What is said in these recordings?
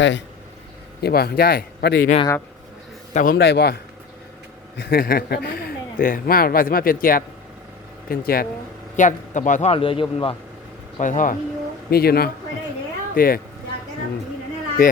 ใส่นี่บ่ยายหวัดดีแม่ครับ แต่ผมได้บ่จะมาจังได๋เตะมาว่าสิมาเปลี่ยนแจ๊ดเปลี่ยนแจ๊ดแจ๊ดตะบอยท่อเรืออยู่มันบ่บอยท่อมีอยู่เนาะไปได้แล้วเตะอยากจะรับปีนั่นแหละเตะ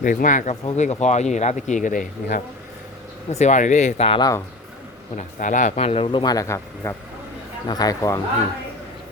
เด็กมากกับเขาคุยกับพออยู่นี่ร้านตะกี้ก็ได้นี่ครับมันเสียว่าหน่อยดิตาเล่าคนน่ะตาเล่ามาแล้วลงมาแล้วครับนี่ครับเราขายของอืม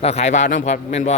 เราขายบาวน้ำพอดแม่นบ่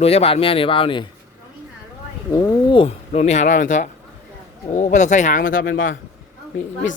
ดูเจ้าบาทแม่นี่บาวนี่ โอ้ลงนี่หาร้อยมันเถอะโอ้ไม่ต้องใส่หางมันเถอะแม่นบ่มีมี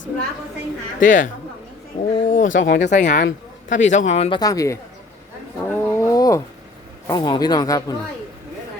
เตี้ยโอ้สองหองจังใส่หางถ้าพี่สองหองมันบ่ทางพี่โอ้สองหองพี่น้องครับคุณ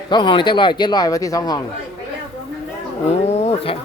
สองหองนี่จักร้อยเจ็ดร้อยไว้ที่สองหองโอ้ครับ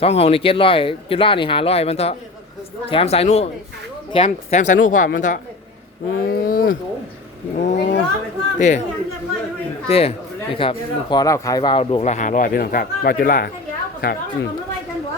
สองหองนี่เจ็ดร้อยจุดล่านี่หาร้อยมันเถอะแถมสายนู่แถมแถมสายนู่พร้อมมันเถอะอืม โอ้เต้เต้นี่ครับพอเล่าขายวาวดวงละหาร้อยพี่น้องครับวาวจุฬาครับ อืม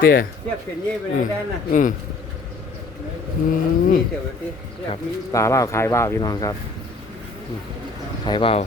เต้เรียกเป็นยี่ไปเลอืยมได้นะอืมอืมครับ ตาเล่าขายวาวพี่น้องครับขายวาว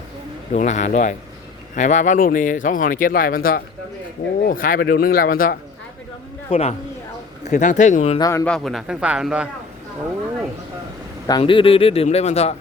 ดวงละหาร้อยหายว่าว่ารูปนี้สองห้องนี่เจ็ดร้อยมันเถอะโอ้ขายไปดวงนึงแล้วมันเถอะพูดน่ะคือทั้งเทึ่งมันเท่ามันบ่พุ่นน่ะทั้งฟ้ามันบ่โอ้ต่างดื้อดื้อดื้อดื่มเลยมันเถอะ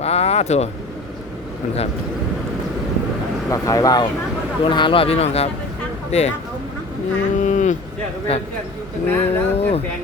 ป้าเถอะมันครับเราขายวาวดวงละหาร้อยพี่น้องครับเต้อืมเรียกเป็นเรียกอยู่กันนะแล้วเรียกแบง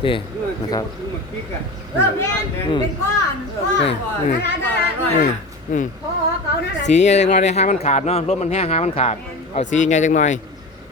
เต้นะครับมันพริกอะเออแม่นเป็นก้อนก้อนอืมนั่นล่ะนั่นล่ะอืมอืมพอเขานั่นล่ะสีไงจังหน่อยเนี่ยห้ามันขาดเนาะรถมันแห้งห้ามันขาด เอาสีไงจังหน่อย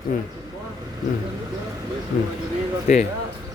อืมอืมอืมเต้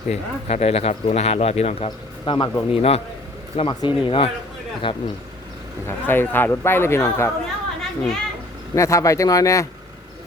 เต้ครับได้แล้วครับดวงละห้าร้อยพี่น้องครับเราหมักดวงนี้เนาะเราหมักสีนี้เนาะ นะครับอืมนะครับใส่ถาดรถไปเลยพี่น้องครับเอาแล้วอะนั่นอืมแม่เนี่ยทาไปจังหน่อยเนี่ย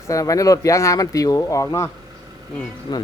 ใส่ไว้ในรถเปียกหามันปิวออกเนาะอืมนั่น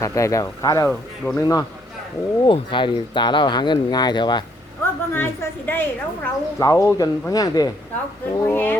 ขาดได้แล้วขาดแล้วดวงหนึงเนาะโอ้ขายดีตาเราหาเงินง่ายเถอะว่ะเออบ่ไงเชื่อสิได้แล้วเราเราจนพะแห้งเต้เราเกินโอ้บ่แฮง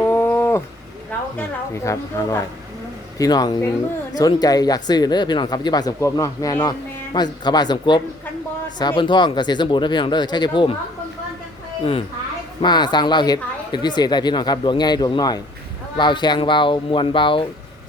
เราแต่เรานี่ครับนอร่อยพี่น้องสนใจอยากซื้อเด้อพี่น้องครับปัจจุบันสมกบเนาะแม่เนาะมาเข้าบ้านสมกบคันบ่สาวเพิ่นท้องเกษตรสมบูรณ์เด้อพี่น้องเด้อชัยภูมิ อืมมาสั่งเหล้าเฮ็ดเป็นพิเศษได้พี่น้องครับ ดวงใหญ่ดวงน้อยเว้าแชงเว้ามวนเว้า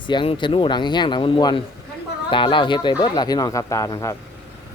เสียงชะนูดังแห้งๆดังมวนๆตาเหล้าเฮ็ดได้เบิดล่ะพี่น้องครับตานะครับ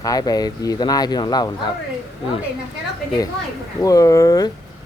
ขายไปดีตะนายพี่น้องเหล้านะครับอืมเด็กน้อยพุ่นน่ะเว้ย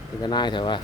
ดีตะนายเถอะว่า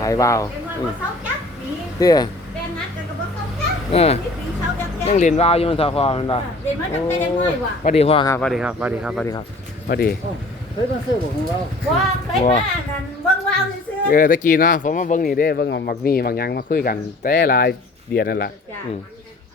ขายเว้าเด็กน้อยอืมบ่เศร้าจักปีเตี้ยแบ่งงานกันก็บ่เศร้าจักเออปีเศร้าจักแก่ยังเรียนเว้าอยู่มันเถอะพอมันว่าเรียนมาตั้งแต่เด็กน้อยว่ะสวัสดีพ่อครับสวัสดีครับสวัสดีครับสวัสดีครับสวัสดี เฮ้ยต้องซื้อของเราว่าเคยมากันเบิ่งว่าวซื่อเออตะกี้เนาะผมมาเบิ่งนี่เด้เบิ่งเอามักมีบางอย่างมาคุยกัน แต่หลายเดือนนั่นแหละอืม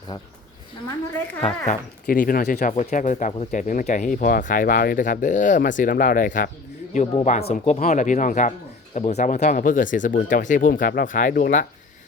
ครับๆน้ำมันเอาเลยค่ะครับครับที่นี่พี่น้องชื่นชอบกดแชร์กดติดตามกดสนใจเป็นกำลังใจให้พอขายวาวนี่ด้วยครับเด้อมาซื้อน้ำเหล้าได้ครับอยู่หมู่บ้านสมกบเฮาแหละพี่น้องครับตำบลสาวบางท่องอำเภอเกิดเศรษฐสมบูรณ์จังหวัดชัยภูมิครับเราขายดวงละ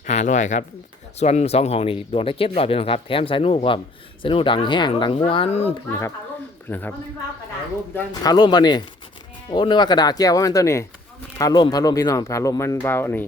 500ครับส่วนสองห้องนี่ดวงละ700พี่น้องครับแถมสายนู่พร้อมสายนู่ดังแห้งดังม้วนนะครับ นะครับมันว่าวกระดาษรูปด้านพาร่มบ่นี่โอ้นึกว่ากระดาษแก้วว่ามันตัวนี้พาร่มพาร่มพี่น้องพาร่มมันเบาอันนี้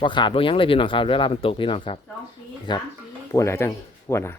ว่าขาดบ่หยังเลยพี่น้องครับเวลามันตกพี่น้องครับสองปีครับสามปีปวดแหละจังปวดนะ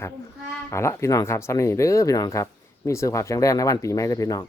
ครับคุ้มค่าเอาละพี่น้องครับสำหรับนี้เด้อพี่น้องครับ มีสุขภาพแข็งแรงในวันปีใหม่เด้อพี่น้อง